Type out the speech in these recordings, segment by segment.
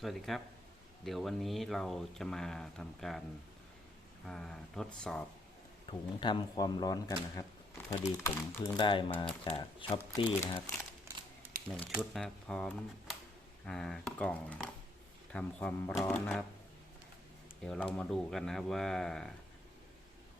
สวัสดีครับ เดี๋ยววันนี้เราจะมาทำการาทดสอบถุงทำความร้อนกันนะครับ พอดีผมเพิ่งได้มาจากช้อปปี้นะครับหนึ่งชุดนะครับพร้อมอกล่องทำความร้อนนะครับ เดี๋ยวเรามาดูกันนะครับว่า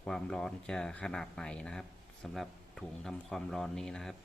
ความร้อนจะขนาดไหนนะครับสำหรับถุงทำความร้อนนี้นะครับ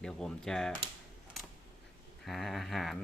เดี๋ยวผมจะหาอาหาร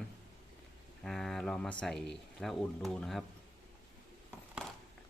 ลองมาใส่แล้วอุ่นดูนะครับ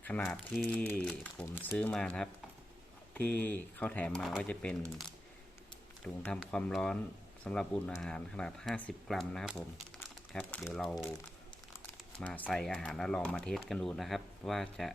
ขนาดที่ผมซื้อมาครับ ที่เขาแถมมาก็จะเป็นถุงทำความร้อนสำหรับอุ่นอาหารขนาด 50 กรัมนะครับผมครับ เดี๋ยวเรามาใส่อาหารแล้วลองมาเทสกันดูนะครับ ว่าจะ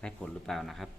ได้ผลหรือเปล่านะครับ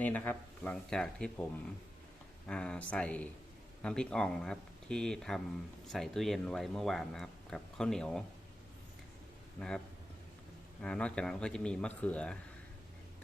นี่นะครับหลังจากที่ผมใส่ น้ำพริกอ่องนะครับที่ทำใส่ตู้เย็นไว้เมื่อวานนะครับ กับข้าวเหนียวนะครับอนอกจากนั้นก็จะมีมะเขือ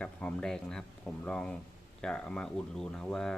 กับหอมแดงนะครับ ผมลองจะเอามาอุ่นดูนะว่า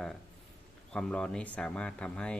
ความร้อนนี้สามารถทำให้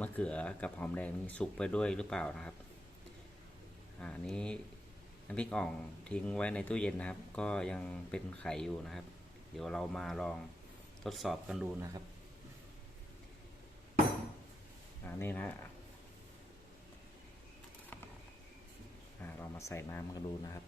มะเขือกับหอมแดงนี้สุกไปด้วยหรือเปล่านะครับอ่านี้น้ำพริกอ่องทิ้งไว้ในตู้เย็นนะครับ ก็ยังเป็นไข่อยู่นะครับ เดี๋ยวเรามาลองทดสอบกันดูนะครับ นี่นะเรามาใส่น้ำกันดูนะครับ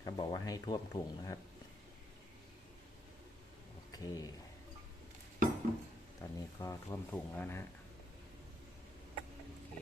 เขาบอกว่าให้ท่วมถุงนะครับ โอเค ตอนนี้ก็ท่วมถุงแล้วนะฮะโอเค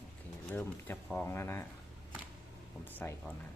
โอเคเริ่มจะพองแล้วนะ ผมใส่ก่อนนะ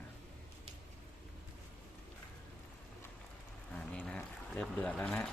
อ่านี่นะ เริ่มเดือดแล้วนะ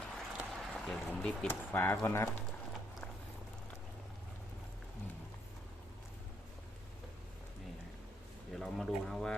เดี๋ยวผมรีบปิดฝาก่อนนะครับนี่นะเดี๋ยวเรามาดูนะว่า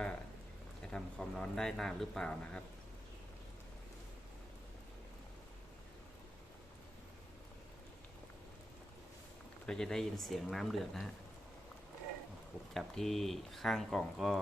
จะทำความร้อนได้นานหรือเปล่านะครับก็จะได้ยินเสียงน้ำเดือดนะฮะผมจับที่ข้างกล่องก็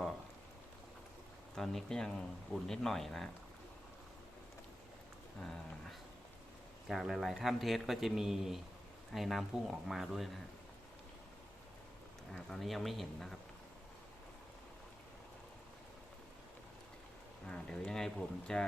ตอนนี้ก็ยังอุ่นนิดหน่อยนะฮะอ่า จากหลาย ๆ ท่านเทสก็จะมีไอ้น้ำพุ่งออกมาด้วยนะฮะตอนนี้ยังไม่เห็นนะครับเดี๋ยวยังไงผมจะ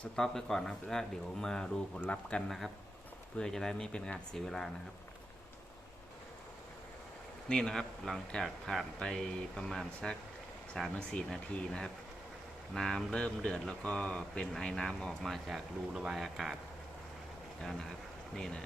สต็อปไปก่อนนะครับแล้วเดี๋ยวมาดูผลลัพธ์กันนะครับ เพื่อจะได้ไม่เป็นการเสียเวลานะครับ นี่นะครับหลังจากผ่านไปประมาณสักสามถึงสี่นาทีนะครับ น้ำเริ่มเดือดแล้วก็เป็นไอน้ำออกมาจากรูระบายอากาศ แล้วนะครับ นี่นะ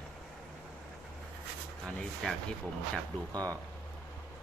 ตอนนี้จากที่ผมจับดูก็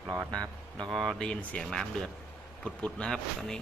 ร้อนนะครับ แล้วก็ได้ยินเสียงน้ำเดือดปุดๆนะครับ ตอนนี้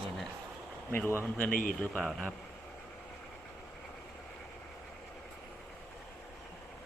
นี่นะ ไม่รู้ว่าเพื่อนๆได้ยินหรือเปล่านะครับ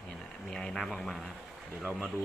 นี่นะ มีไอ้น้ำออกมาครับ เดี๋ยวเรามาดู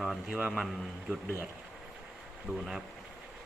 ตอนที่ว่ามันหยุดเดือดดูนะครับ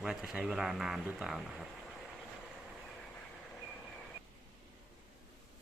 ว่าจะใช้เวลานานหรือเปล่านะครับ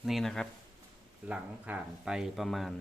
นี่นะครับ หลังผ่านไปประมาณ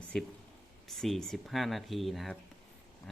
10 45 นาทีนะครับอ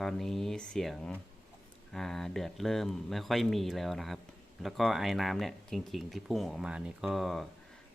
ตอนนี้เสียงเดือดเริ่มไม่ค่อยมีแล้วนะครับ แล้วก็ไอ้น้ำเนี่ยจริง ๆ ที่พุ่งออกมานี่ก็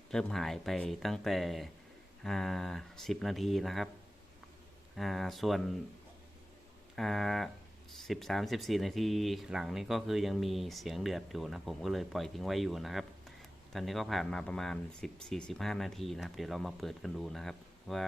เริ่มหายไปตั้งแต่ 10 นาทีนะครับอ่าส่วน 13 14 นาทีหลังนี้ก็คือยังมีเสียงเดือดอยู่นะ ผมก็เลยปล่อยทิ้งไว้อยู่นะครับ ตอนนี้ก็ผ่านมาประมาณ10-45นาทีนะครับ เดี๋ยวเรามาเปิดกันดูนะครับ ว่า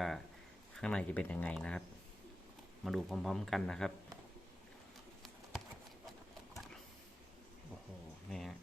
ข้างในจะเป็นยังไงนะครับ มาดูพร้อม ๆ กันนะครับ โอ้โหเนี่ยฮะ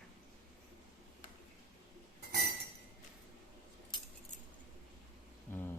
อืม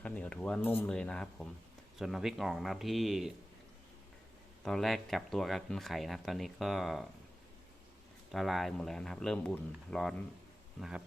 ข้าวเหนียวถือว่านุ่มเลยนะครับ ผม ส่วนน้ำพริกอ่องนะครับที่ ตอนแรกจับตัวกันเป็นไข่นะครับ ตอนนี้ก็ละลายหมดแล้วนะครับ เริ่มอุ่นร้อน นะครับ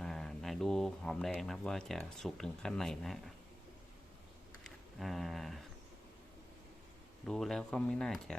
อ่าไหนดูหอมแดงนะครับว่าจะสุกถึงขั้นไหนนะฮะดูแล้วก็ไม่น่าจะ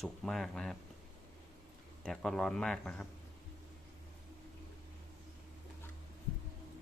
สุกมากนะครับ แต่ก็ร้อนมากนะครับ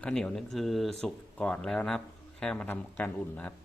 ข้าวเหนียวนี่คือสุกก่อนแล้วนะครับ แค่มาทำการอุ่นนะครับ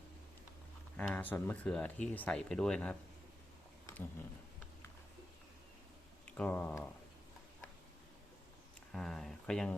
อ่า ส่วนมะเขือที่ใส่ไปด้วยนะครับ ก็ อ่าก็ยัง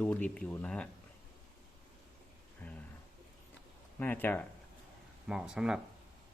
ดูดิบอยู่นะฮะน่าจะเหมาะสำหรับ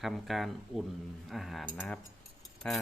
ทำการอุ่นอาหารนะครับ ถ้า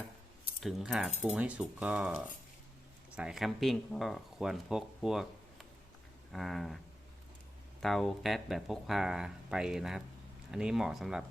ถึงหากปรุงให้สุกก็สายแคมปิ้งก็ควรพกพวกเตาแก๊สแบบพกพาไปนะครับ อันนี้เหมาะสำหรับ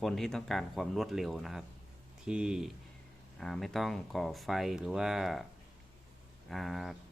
คนที่ต้องการความรวดเร็วนะครับ ที่ไม่ต้องก่อไฟหรือว่า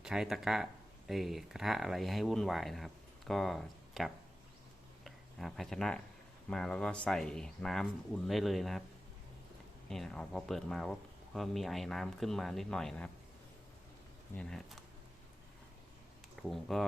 ใช้ตะกะเอกระทะอะไรให้วุ่นวายนะครับ ก็จับภาชนะมาแล้วก็ใส่น้ำอุ่นได้เลยนะครับนี่นะออพอเปิดมาก็ก็มีไอ้น้ำขึ้นมานิดหน่อยนะครับเนี่ยนะฮะถุงก็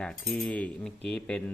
จากที่เมื่อกี้เป็น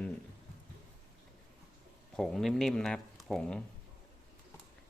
ผงนิ่มๆนะครับ ผง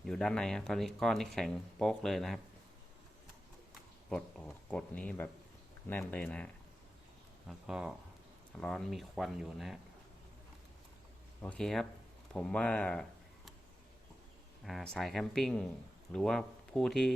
อยู่ด้านในครับตอนนี้ก้อนนี้แข็งโป๊กเลยนะครับ กดโอ้กดนี้แบบแน่นเลยนะฮะแล้วก็ร้อนมีควันอยู่นะฮะโอเคครับ ผมว่าาสายแคมปิ้ง หรือว่าผู้ที่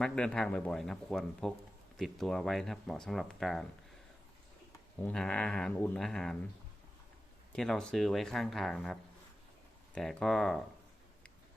มักเดินทางบ่อยๆนะควรพกติดตัวไว้นะครับเหมาะสำหรับการหุงหาอาหารอุ่นอาหาร ที่เราซื้อไว้ข้างทางนะครับ แต่ก็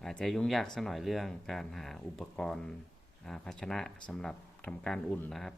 อาจจะยุ่งยากสักหน่อยเรื่องการหาอุปกรณ์ ภาชนะสำหรับทำการอุ่นนะครับ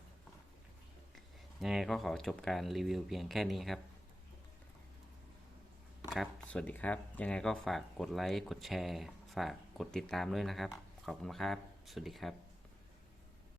ยังไงก็ขอจบการรีวิวเพียงแค่นี้ครับ ครับ สวัสดีครับ ยังไงก็ฝากกดไลค์ กดแชร์ ฝากกดติดตามด้วยนะครับ ขอบคุณครับ สวัสดีครับ